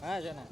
হ্যাঁ জানা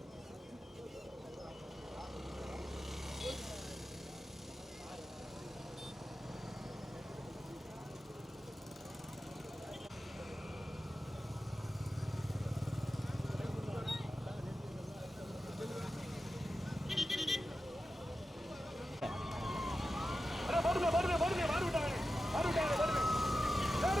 ஆ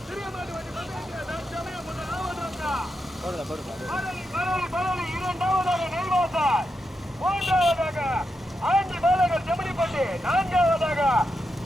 சரிண்ணே போடல போடுங்க மரளி, மரளி, மரளி, இரண்டாவதாக நெல்வாசல். மூன்றாவதாக ஆண்டி பாலகர் செம்மணிப்பட்டி. நான்காவதாக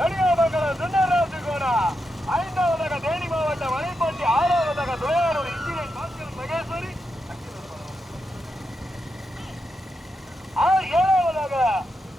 கனியாமங்கலம் சுந்தரராஜு கோணா. ஐந்தாவதாக தேனி மாவட்டம் மலைப்பட்டி ஆறாவதாக துறையானூர் இன்ஜினியர் பாஸ்கர் மகேஸ்வரி ஏழாவதாக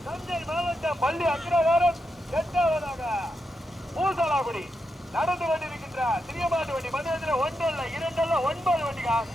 தஞ்சை மாவட்டம் பள்ளி அக்ரகாரம் எட்டாவதாக பூசலாகுடி நடந்து கொண்டிருக்கின்ற சிறியமாட்டு வண்டி மந்திரத்தில் ஒன்றல்ல இரண்டல்ல ஒன்பது வண்டிகள்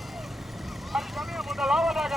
அது சமயம் முதலாவதாக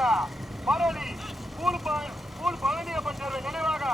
பரளி கூழ் ப- பூல் பழனியப்பன் சேர்வை நினைவாக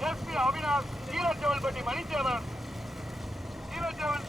எஸ் பி அவினாஷ் கீழச்செவல்பட்டி மணித்தேவன் கீழச்செவல்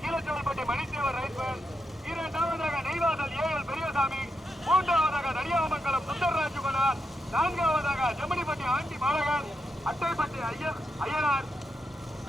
கீழச்செவல்பட்டி மணித்தேவன் ரைட்மேன் இரண்டாவதாக நெய்வாசல் ஏஎல் பெரியசாமி மூன்றாவதாக தனியாமங்கலம் சுந்தரராஜகுமார் நான்காவதாக ஜெமினிப்பட்டி ஆண்டி பாலகன் அட்டைப்பட்டி ஐயர் ஐயனார்.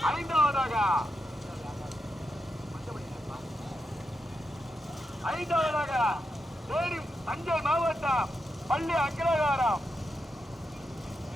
ஐந்தாவதாக ஐந்தாவதாக தேனி தஞ்சை மாவட்டம் பள்ளி அக்கிரகாரம்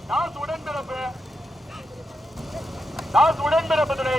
தாஸ் உடன்பிறப்பு. தாஸ் உடன்பிறப்பு துணை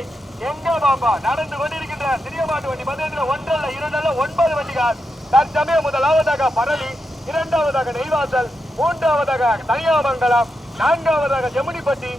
எங்க பாப்பா நடந்து கொண்டிருக்கின்ற சிறிய மாட்டு வண்டி பந்தயத்தில் ஒன்றல்ல இரண்டல்ல ஒன்பது வண்டிகள். தற்சமயம் முதலாவதாக பரளி இரண்டாவதாக நெய்வாசல் மூன்றாவதாக தனியாமங்கலம் நான்காவதாக ஜெமுனிப்பட்டி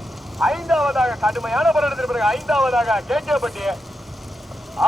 ஐந்தாவதாக கடுமையான போராட்டத்திற்கு பிறகு ஐந்தாவதாக கேகேப்பட்டி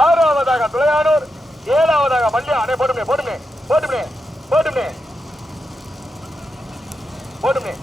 ஆறாவதாக துளையானூர் ஏழாவதாக மல்லியா அடே போட்டுமே போட்டுமே போட்டுமே போட்டுமே போட்டுமே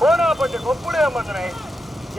கோனாப்பட்டு கொப்புடைய மந்தனை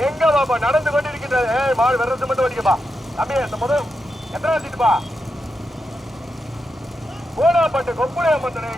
எங்க பாப்பா நடந்து கொண்டிருக்கின்றது? ஏய் மாடு வெறத்து மட்டும் வடிக்கப்பா தம்பி இந்த முதல் எத்தனை சீட்டுப்பா கோனாப்பட்டு கொப்புடைய மந்தனை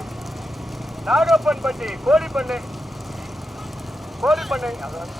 நாகப்பன் பட்டி கோடிப்பண்ணை கோடிப்பண்ணை அதான்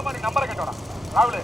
கோமாரி நம்பரை கேட்டோடா ராகுல்.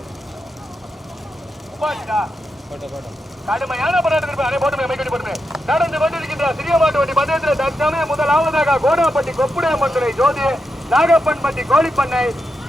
Photo photo. கடுமையான போராட்டத்திற்கு அணை போட்டுமே மைக்கடி போட்டுமே நடந்து கொண்டிருக்கின்ற சிறிய மாட்டு வண்டி மத்தியத்தில் தற்சமயம் முதலாவதாக கோடாப்பட்டி கொப்புடையம்மன்துறை ஜோதி நாகப்பன்பட்டி கோழிப்பண்ணை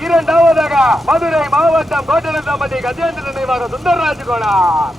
இரண்டாவதாக மதுரை மாவட்டம் கோட்டனத்தாம்பட்டி கஜேந்திர நினைவாக சுந்தரராஜ் கோனார்.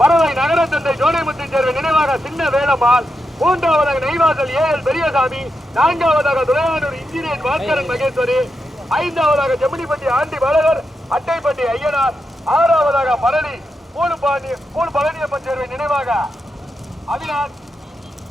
பறவை நகர தந்தை ஜோனிமுத்து சேர்வை நினைவாக சின்ன வேலம்மாள். மூன்றாவதாக நெய்வாசல் ஏஎல் பெரியசாமி. நான்காவதாக துரையானூர் இன்ஜினியர் பாஸ்கரன் மகேஸ்வரி. ஐந்தாவதாக ஜெமினிப்பட்டி ஆண்டி பாலகர் அட்டைப்பட்டி ஐயனார் ஆறாவதாக பழனி மூணு பாண்டி மூணு பழனியப்பன் சேர்வை நினைவாக. அவினார்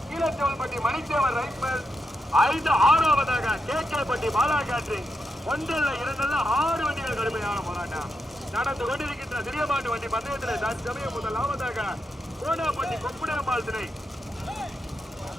கீழச்சோல்பட்டி மணித்தேவர் ரைட்மேல் ஐந்து ஆறாவதாக கேக்கலப்பட்டி கே பாலா கேட்ரிங் ஒன்றல்ல இரண்டல்ல ஆறு வண்டிகள் கடுமையான போராட்டம். நடந்து கொண்டிருக்கின்ற திரியமாட்டு வண்டி பந்தயத்தில் தற்சமயம் முதலாவதாக கோடாப்பட்டி கொப்புடாம்பாள் திணை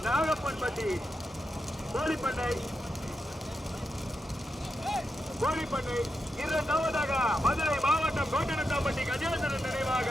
நாகப்பன்பட்டி கோழிப்பண்ணை கோழிப்பண்ணை இரண்டாவதாக மதுரை மாவட்டம் கோட்டனத்தாம்பட்டி கஜேந்திரன் நினைவாக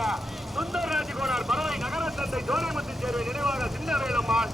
சுந்தரராஜ் கோனார் பறவை நகர தந்தை ஜோதிமுத்து சேர்வை நினைவாக சின்ன வேலம்மாள்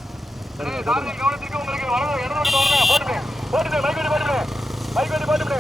கவனத்திற்கு உங்களுக்கு வர இடதுக்கு வரணும் போட்டுமே போட்டுமே மைக்கோடி போட்டுமே மைக்கோடி போட்டுமே.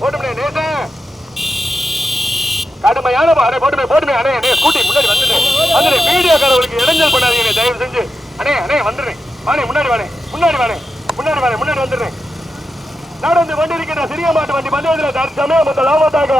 போட்டுமே நேசே. கடுமையான அண்ணே போட்டுமே போட்டுமே. அண்ணே அண்ணே ஸ்கூட்டி முன்னாடி வந்துடு. வந்துடு. மீடியாக்காரர்களுக்கு இடைஞ்சல் பண்ணாதீங்க தயவு செஞ்சு அண்ணே அண்ணே வந்துடுறேன் வாணே முன்னாடி வாணே முன்னாடி வாணே முன்னாடி வாணே முன்னாடி வந்துடுறேன் நடந்து கொண்டிருக்கின்ற சிறிய மாட்டு வண்டி பந்தயத்தில் தற்சமயம் முதலாவதாக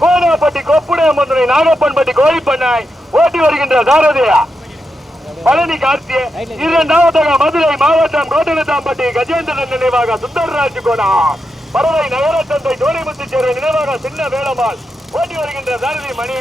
கோடாப்பட்டி கொப்புடைய மந்திரை நாகப்பன்பட்டி கோழிப்பண்ணாய் ஓட்டி வருகின்ற சாரதியா பழனி கார்த்திய இரண்டாவதாக மதுரை மாவட்டம் கோட்டனத்தாம்பட்டி கஜேந்திரன் நினைவாக சுந்தரராஜ் கோடா பறவை நகர தந்தை தோணிமுத்து சேர நினைவாக சின்ன வேலம்மாள் ஓட்டி வருகின்ற சாரதி மணி.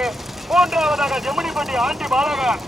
மூன்றாவதாக ஜெமினிப்பட்டி ஆண்டி பாலகன்.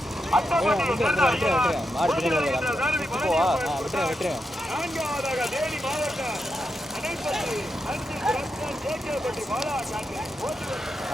நான்காவதாக தேனி மாவட்டம்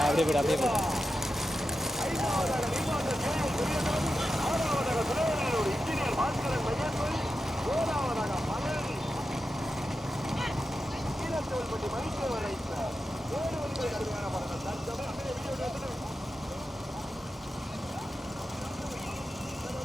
அப்படியே போய்டு அப்படியே போய்டு ஆறாவதாக துணைவேந்தர் இன்ஜினியர் பாஸ்கரன் மகேஸ்வரி ஏழாவதாக பழனி ஈழத்தோல்பட்டி மணித்தேவர் ரைத்தர் ஏழு வழிகள் கடுமையான படங்கள் தற்சமயம் அப்படியே வீடியோ எடுத்துட்டு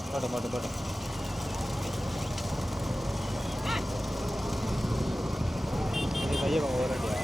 போட்டோம் போட்டோம் போட்டோம் இது பையன் வாங்க ஓரண்டியா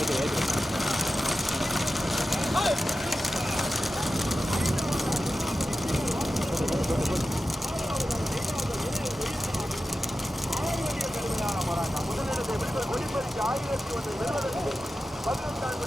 ஓகே ஓகே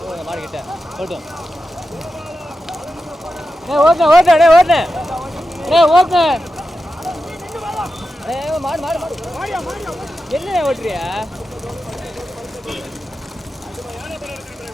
போங்க மாடு கிட்ட போட்டும் ஏ ஓட்டுன ஓட்டுன டே ஓட்டுன டே ஓட்டுன டே மாடு மாடு மாடு. என்ன ஓட்டுறியா?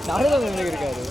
நானும் நினைக்க இருக்காரு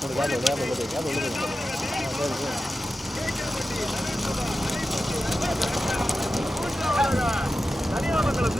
ஒரு ஒரு தனியாமங்கலம்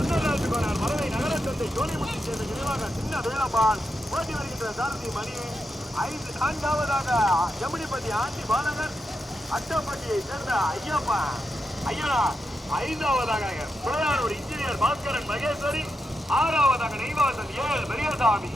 கோனார் மதுரை நகரத்தத்தை சந்தை சேர்ந்த நினைவாக சின்ன வேலம்மாள் போட்டி வருகின்ற சாரதி மணி. ஐந்து நான்காவதாக ஜெமினிப்பட்டி ஆண்டி பாலகர் அட்டப்பட்டியை சேர்ந்த ஐயப்பா. ஐயா ஐந்தாவதாக புலையானூர் இன்ஜினியர் பாஸ்கரன் மகேஸ்வரி ஆறாவதாக நெய்வாசன் ஏழு பெரியசாமி.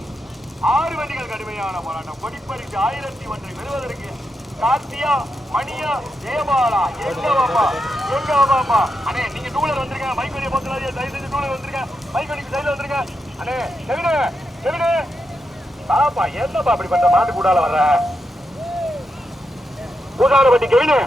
ஆறு வண்டிகள் கடுமையான போராட்டம். கொடிப்படிக்கு ஆயிரத்தி ஒன்றை பெறுவதற்கு கார்த்தியா மணியா ஜெயபாலா எங்க வாப்பா எங்க வாப்பா அண்ணே நீங்க டூலர் வந்திருக்க பைக் வண்டியை போத்துறாதே தயவு செஞ்சு டூலர் வந்திருக்க பைக் வண்டிக்கு சைடுல வந்திருக்க அண்ணே கெவினு கெவினு பாப்பா என்னப்பா அப்படி பண்ற? மாட்டு கூடால வர்ற? பூசார வண்டி கெவினு!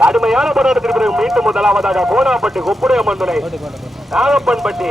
கடுமையான போராட்டத்திற்கு மீண்டும் முதலாவதாக கோனாப்பட்டு கொப்புடைய போட்டு போட்டு போட்டு. நாகப்பன்பட்டி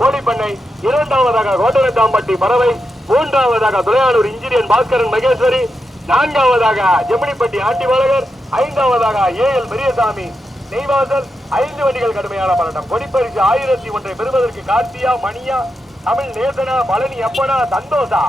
கோழிப்பண்ணை இரண்டாவதாக கோட்டரத்தாம்பட்டி பறவை மூன்றாவதாக துறையானூர் இன்ஜினியர் பாஸ்கரன் மகேஸ்வரி நான்காவதாக ஜெமினிப்பட்டி ஆண்டிவாளகர் ஐந்தாவதாக ஏ எல் பெரியசாமி. நெய்வாசல் ஐந்து வண்டிகள் கடுமையான பலட்டம் கொடிப்பரிசு ஆயிரத்தி ஒன்றை பெறுவதற்கு கார்த்தியா மணியா தமிழ் நேசனா பழனி அப்பனா சந்தோஷா.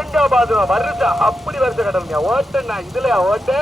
எங்க பாது வருஷ அப்படி வருஷ கடமையா ஓட்டுனா இதுல ஓட்ட?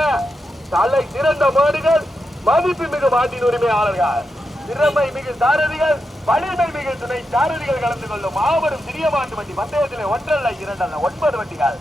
தலை சிறந்த மாடுகள் மதிப்பு மிகு மாட்டின் உரிமையாளர்கள். திறமை மிகு சாரதிகள் வலிமை மிகு துணை சாரதிகள் கலந்து கொள்ளும் மாபெரும் சிறிய மாட்டு வண்டி பந்தயத்திலே ஒன்றல்ல இரண்டல்ல ஒன்பது வண்டிகள்.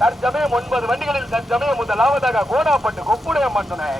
தற்சமயம் ஒன்பது வண்டிகளில் தற்சமயம் முதலாவதாக கோடாப்பட்டு கொப்புடையம்மன் துணை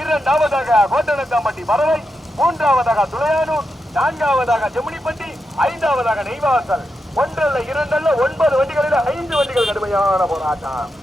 இரண்டாவதாக கோட்டனக்காம்பட்டி பறவை மூன்றாவதாக துளையானூர் நான்காவதாக ஜெமினிப்பட்டி ஐந்தாவதாக நெய்வாசல். ஒன்றல்ல இரண்டல்ல ஒன்பது வண்டிகளில் ஐந்து வண்டிகள் கடுமையான போராட்டம்.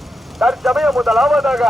தற்சமயம் முதலாவதாக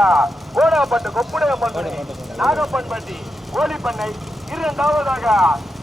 கோடாப்பட்டு கொப்புடையம்மன் துணை நாகப்பன்பட்டி கோழிப்பண்ணை. இரண்டாவதாக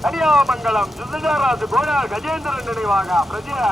கனியாமங்கலம் சுந்தரராஜு கோனார் கஜேந்திரன் நினைவாக பிரஜா.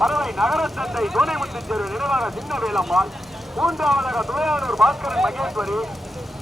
பறவை நகர சந்தை கோனைமுத்து தெரு நினைவாக சின்ன வேலம்மாள் மூன்றாவதாக துறையானூர் பாஸ்கரன் மகேஸ்வரி.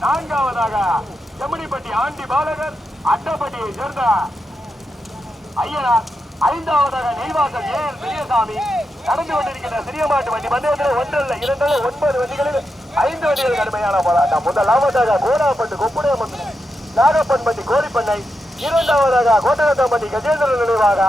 நான்காவதாக செம்மணிப்பட்டி ஆண்டி பாலகர் அட்டப்பட்டியை சேர்ந்த ஐயனார். ஐந்தாவதாக நெய்வாசல் ஏஎல் பெரியசாமி. நடந்து கொண்டிருக்கின்ற சிறியமாட்டு வண்டி பந்தயத்தில் ஒன்றல்ல இரண்டல்ல ஒன்பது வண்டிகளில் ஐந்து வண்டிகள் கடுமையான போராட்டம். முதலாவதாக கோடாப்பட்டு கொப்புடையம்மன் நாகப்பன்பட்டி கோரிப்பண்ணை இரண்டாவதாக கோட்டகத்தம்பட்டி கஜேந்திரன் நினைவாக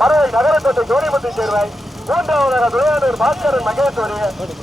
பறவை நகரத்தொட்டு ஜோடிமுத்து சேர்வை. மூன்றாவதாக துறையாளர் பாஸ்கரன் மகேஸ்வரி.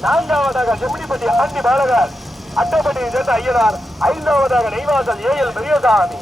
நான்காவதாக செம்மிடிப்பட்டி ஆண்டி பாலகர். அட்டப்பட்டியை சேர்ந்த ஐயனார். ஐந்தாவதாக நெய்வாசல் ஏ எல் பெரியசாமி.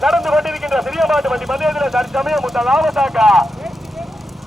நடந்து கொண்டிருக்கின்ற சிறிய மாட்டு வண்டி மதியத்தில் தற்சமயம் முதலாவதாக கோணாப்பட்டு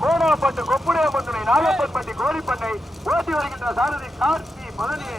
கொப்புடைய மந்தனை நாகப்பன்பட்டி கோழிப்பண்ணை ஓட்டி வருகின்ற சாரதி கார்த்தி பழனி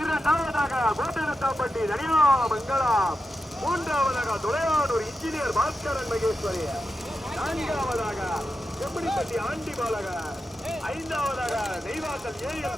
இரண்டாவதாக கோட்டரத்தாம்பட்டி தனியா மங்கலம் மூன்றாவதாக துளையானூர் இன்ஜினியர் பாஸ்கரன் மகேஸ்வரி. நான்காவதாக செப்படிப்பட்டி ஆண்டி பாலகர் ஐந்தாவதாக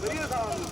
பெரியசாமி.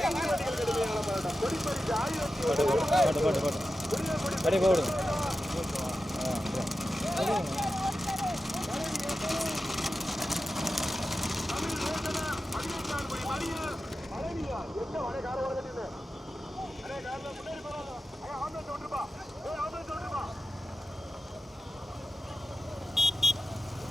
வண்டிகள் கடுமையான போராட்டம் கொடிப்பறித்து ஆயிரத்தி போட்டு ஒரு போட்டு போட்டு போட்டு புதிய கொடி அப்படியே போடுங்க ஆ அப்புறம் தமிழ் ரோசனா பதினெட்டாம் குடி மணிய பழனியா எங்க வடை கார வர கட்டினு அடே கார்ல முன்னாடி போறாங்க ஐயா ஆம்பளை விட்டுப்பா ஏய் ஆம்பளை விட்டுப்பா அப்படி போ போ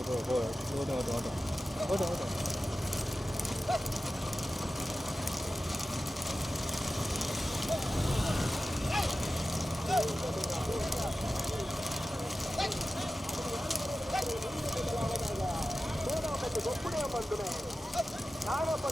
ஓட்டும் ஓட்டும் ஓட்டும் ஓட்டும் ஓட்டும் கோடாப்பட்டு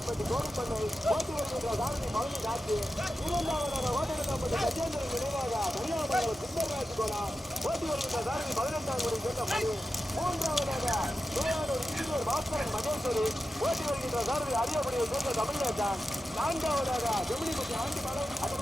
நாகப்பன்பட்டி கோருப்பண்ணை ஓட்டு வருகின்ற தாரணி பழனி காட்சி இரண்டாவதாக ஓட்டெடுக்கப்பட்ட கஜேந்திரன் நினைவாக தனியாமங்கலம் சுந்தரராஜ் கோலா ஓட்டு வருகின்ற தாரணி பதினெட்டாம் குடி சேர்ந்த மணி மூன்றாவதாக துறையானூர் இன்ஜினியர் பாஸ்கரன் மகேஸ்வரி ஓட்டி வருகின்ற தாரணி அரியபடியை சேர்ந்த தமிழேசன் நான்காவதாக ஜெமினிபதி ஆண்டி மலம் அது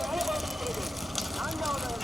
நான்காவதாக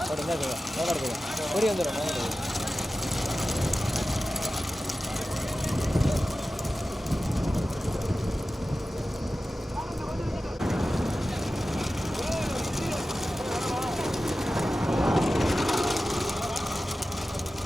போட்டு வந்துடும் மேலாடு போதும்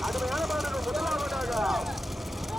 கடுமையான பாடல்கள் முதலாவதாக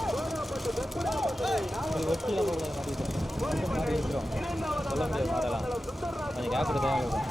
கோடாப்பட்டு வெப்படாப்பட்டு ஒரு ஒட்டிலாம் போகக்கூடாது மாட்டிக்கிட்டோம் மாட்டி விட்டுரும் சொல்ல முடியாது மாடலாம் கொஞ்சம் கேப் எடுத்து தான் இருக்கும்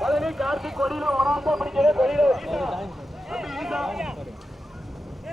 பழனி கார்த்திக் கொடியில ஒரு ஆள் தான் பிடிக்கல கொடியில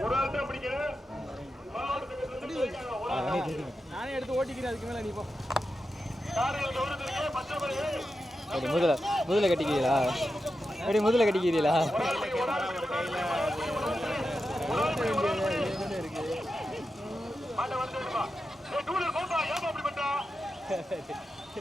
ஒரு ஆள் தான் பிடிக்கல ஆ வண்டி தூக்கிங்க நானே எடுத்து ஓட்டிக்கிறேன் அதுக்கு மேல நீ போ அப்படி முதல்ல முதல்ல கட்டிக்கிறீங்களா அப்படி முதல்ல கட்டிக்கிறீங்களா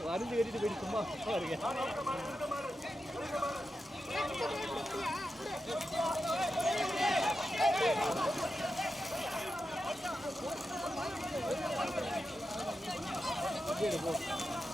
வருந்து கட்டிட்டு போயிட்டு சும்மா சும்மா இருக்கேன்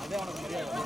அதே உனக்கு மரியாதை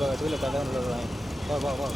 பார்க்க டூ வீலர் வா வா வா.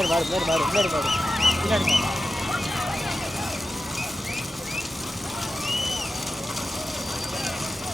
முன்னாடி முன்னாடி மாறு முன்னாடி மாறு முன்னாடி மாறு. பின்னாடி மாறு.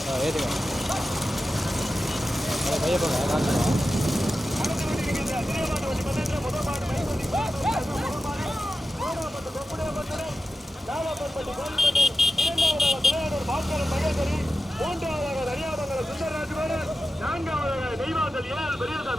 ஆ ஏற்றுங்க கையை போங்க காமிச்சு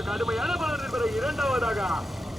கடுமையான பலனின் பிறகு இரண்டாவதாக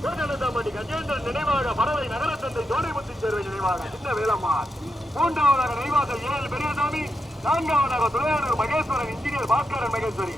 கோட்டனந்தாம்பட்டி கஜேந்திரன் நினைவாக பறவை நகரத்தந்தை ஜோடிமுத்தி சேர்வை நினைவாக சின்ன வேலம்மாள். மூன்றாவதாக நெய்வாசல் ஏழு பெரியசாமி நான்காவதாக துறையாளர் மகேஸ்வரன் இன்ஜினியர் பாஸ்கரன் மகேஸ்வரி.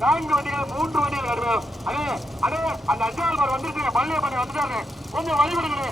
நான்கு வண்டிகள் மூன்று வண்டிகள் கடுமையாக அடே அடே அந்த அஞ்சாவது வந்துருச்சு பள்ளிய பண்ணி வந்துட்டாரு கொஞ்சம் வழிவிடுங்களே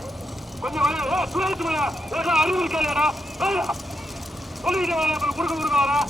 கொஞ்சம் வழி ஏ சுரேஷ் மலையா ஏதோ அறிவு இருக்காதா சொல்லிட்டு வரேன் குறுக்க குறுக்க வரேன்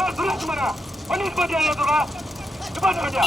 ஏ சுரேஷ் மலையா பண்ணி பாட்டியா சொல்றா நிப்பாட்ட வேண்டியா?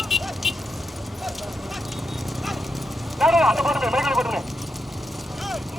அந்த போட்டுமே மேகலை போட்டுமே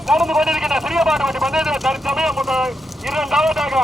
நடந்து கொண்டிருக்கின்ற சிறியபாடு வண்டி பந்தயத்தில் தற்சமயம் முதல் இரண்டாவதாக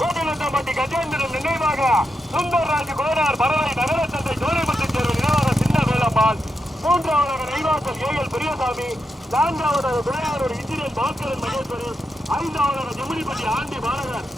கோட்டிலந்தம்பட்டி கஜேந்திரன் நினைவாக சுந்தர்ராஜ் கோனார் பறவை நகரத்தந்தை ஜோதிமுத்து தேர்வு நினைவாக சின்ன வேலம்மாள். மூன்றாவதாக நெய்வாசல் ஏஎல் பெரியசாமி. நான்காவதாக துணையாளர் இன்ஜினியர் பாஸ்கரன் மகேஸ்வரி. ஐந்தாவதாக ஜெமினிப்பட்டி ஆண்டி பாலகர்.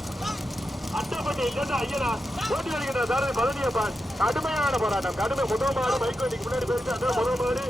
அட்டப்பட்டியை சேர்ந்த ஐயனா போட்டி வருகின்ற தாரதி பழனியப்பன் கடுமையான போராட்டம். கடுமை முதல் மாடு பைக் வண்டிக்கு முன்னாடி போயிருக்கு. அதான் முதல் மாடு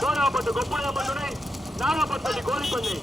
சோனாப்பட்டு கொப்புடையப்பன் துணை நாகப்பட்டி கோழிப்பண்ணி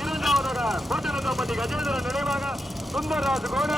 இரண்டாவதோட கோட்டரங்கப்பட்டி கஜேந்திரன் நினைவாக சுந்தரராஜ் கோட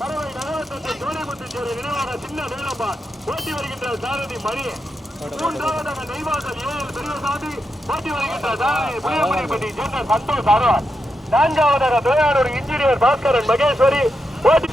பறவை நகரத்தத்தை கோடைமுத்து சேரி நினைவாக சின்ன வேலம்பான் போட்டி வருகின்ற சாரதி மணி மூன்றாவதாக நெய்வாசல் ஏஎல் பெரியசாமி. போட்டி வருகின்ற சாரதி புளியமணிப்பட்டி சேர்ந்த சந்தோஷ் அருவார் நான்காவதாக துறையானூர் இன்ஜினியர் பாஸ்கரன் மகேஸ்வரி. போட்டி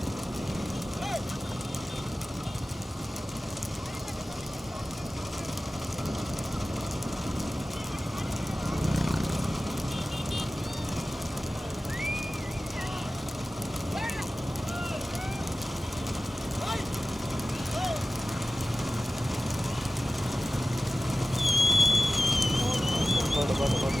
போட்டு போட்டு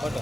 போட்டு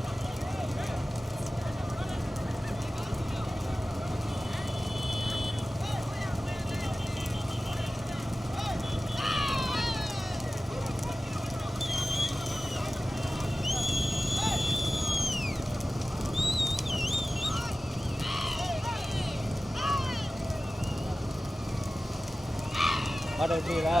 பாட்டை விட்டுருக்கீங்களா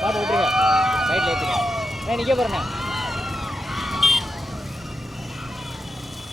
பாட்டை விட்டுருங்க. ரைட்டில் ஏற்றுங்க ஏன் நிற்க போகிறேண்ணே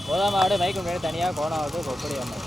கோதாம ஆடு மைக்கு முன்னாடி தனியாக கோணம் ஆகுது கொப்படி அம்மா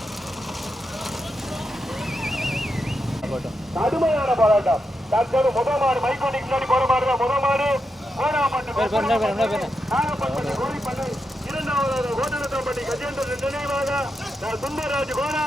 போட்டோம் கடுமையான போராட்டம். டாக்டர் முதல் மாடு மைக்கோண்டிக்கு முன்னாடி போற மாடு தான் முதல் மாடு கோணாம்பட்டு பேர் பேர் என்ன பேர் என்ன பேர் நாகப்பட்டி கோழிப்பண்ணை இரண்டாவதாக கோட்டனத்தம்பட்டி கஜேந்திரன் நினைவாக. நான் சுந்தரராஜ் கோணா.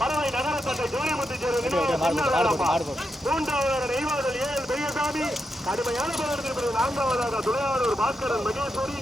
பறவை நகரத்தந்தை ஜோதிமுத்து சேரு நினைவாக மாடு சின்ன போட்டு மாடு போட்டு வேலப்பா மாடு போட்டு மூன்றாவதாக நெய்வாதல் ஏஎல் பெரியசாமி. கடுமையான போராட்டத்தில் பிறகு நான்காவதாக துணையாளர் பாஸ்கரன் மகேஸ்வரி.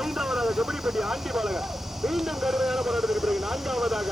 ஐந்தாவதாக செம்மடிப்பட்டி ஆண்டி பாலகர். மீண்டும் கடுமையான போராட்டத்தில் பிறகு நான்காவதாக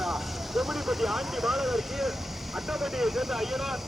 செம்மடிப்பட்டி ஆண்டி பாலகர் கீழ் அட்டப்பட்டியை சேர்ந்த ஐயனார்.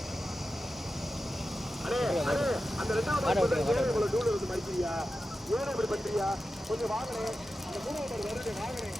அடே அடே அந்த ரெண்டாவது மாடு விட்டுருங்க, மாடு ஏன் இருந்து இப்படி பண்றியா கொஞ்சம் வாங்கினே அந்த மூணாவது வருது வாங்கினே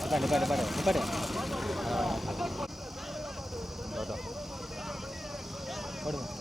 நிப்பாடு நிப்பாடு நிப்பாடு நிப்பாடு போட்டோம் போடுங்க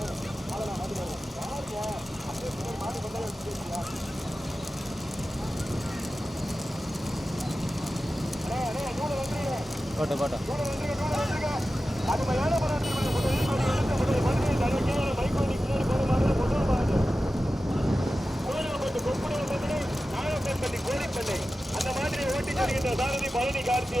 நாகப்பட்டி கோழிப்பண்ணை அந்த மாதிரி ஓட்டி செல்கின்ற சாரதி பழனி கார்த்தி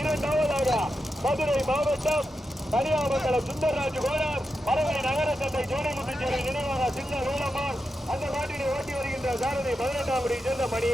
இரண்டாவதாக மதுரை மாவட்டம் கனியாமங்கலம் சுந்தரராஜ் கோடார் பறவை நகர சந்தை ஜோடிமுத்துச்சேரி நினைவாக சின்ன வேலம்மாள் அந்த மாட்டினை ஓட்டி வருகின்ற சாரதி பதினெட்டாம் சேர்ந்த மணி.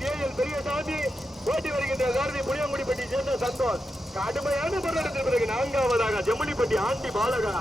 வீரர்கள் ஏ எல் பெரியசாமி ஓட்டி வருகின்ற சாரதி புளியங்குடிப்பட்டி சேர்ந்த சந்தோஷ். கடுமையான பொருளாதாரத்தின் பிறகு நான்காவதாக ஜெம்மணிப்பட்டி ஆண்டி பாலகா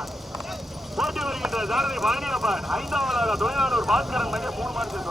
ஓட்டி வருகின்ற சாரதி பழனியப்பன் ஐந்தாவதாக தொழிலாளர் பாஸ்கரன் மைய மூணு மாதத்தில்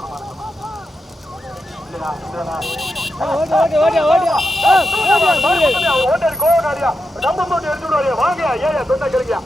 கோவக்காரியா கம்பம் போட்டு எடுத்து வாங்க ஏன் சொன்ன கிடைக்கியா?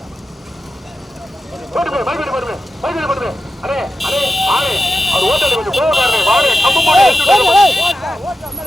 போட்டுமே மைக்கு போட்டுமே மைக்கு போட்டுமே அடே அடே வாடே அவர் ஓட்டாடி கொஞ்சம் கோவக்காரனே வாடே கம்பு வாடே.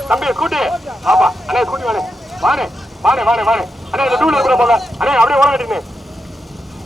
தம்பி கூட்டி. ஆப்பா அண்ணே கூட்டி வாடே. வாடே வாடே வாடே வாடே. அண்ணே இந்த டூல கூட போங்க. அண்ணே அப்படியே ஓட கட்டினே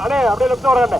அண்ணே அப்படியே லெஃப்ட் ஓட கட்டே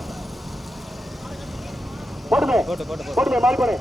போட்டு போட்டுமே மாறி போனே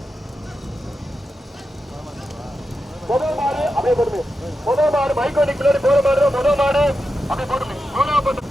முதல் மாடு அப்படியே போட்டுமே. முதல் மாடு மைக்கோடி பின்னாடி போற மாடு முதல் மாடு அப்படியே போட்டுமே. மூணாவது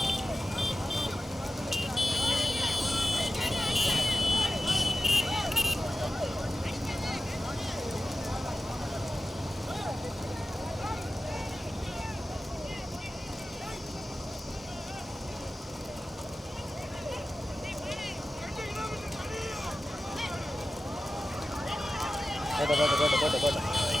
volta, volta, volta, volta.